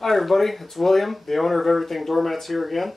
Hi everybody, it's William, the owner of Everything Doormats here again,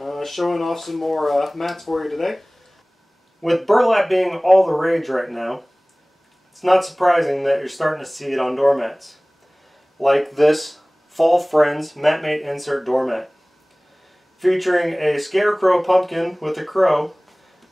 uh, showing off some more uh, mats for you today. With burlap being all the rage right now, it's not surprising that you're starting to see it on doormats. Like this Fall Friends MatMate Insert Doormat. Featuring a scarecrow pumpkin with a crow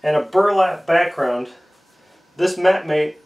and a burlap background, this MatMate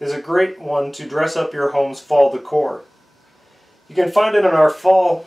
is a great one to dress up your home's fall decor. You can find it in our fall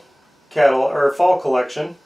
catalog or fall collection,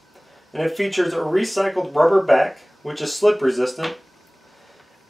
and it features a recycled rubber back, which is slip resistant,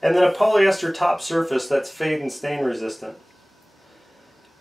and then a polyester top surface that's fade and stain resistant.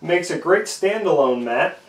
Makes a great standalone mat,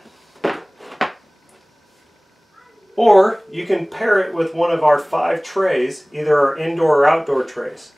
or you can pair it with one of our five trays, either our indoor or outdoor trays.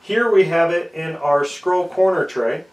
Here we have it in our scroll corner tray,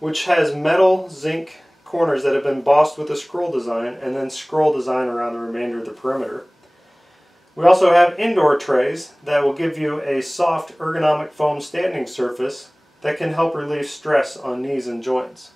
which has metal zinc corners that have been bossed with a scroll design and then scroll design around the remainder of the perimeter. We also have indoor trays that will give you a soft ergonomic foam standing surface that can help relieve stress on knees and joints.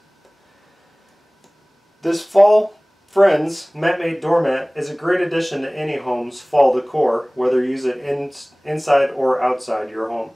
This Fall Friends MatMate doormat is a great addition to any home's fall decor, whether you use it in, inside or outside your home.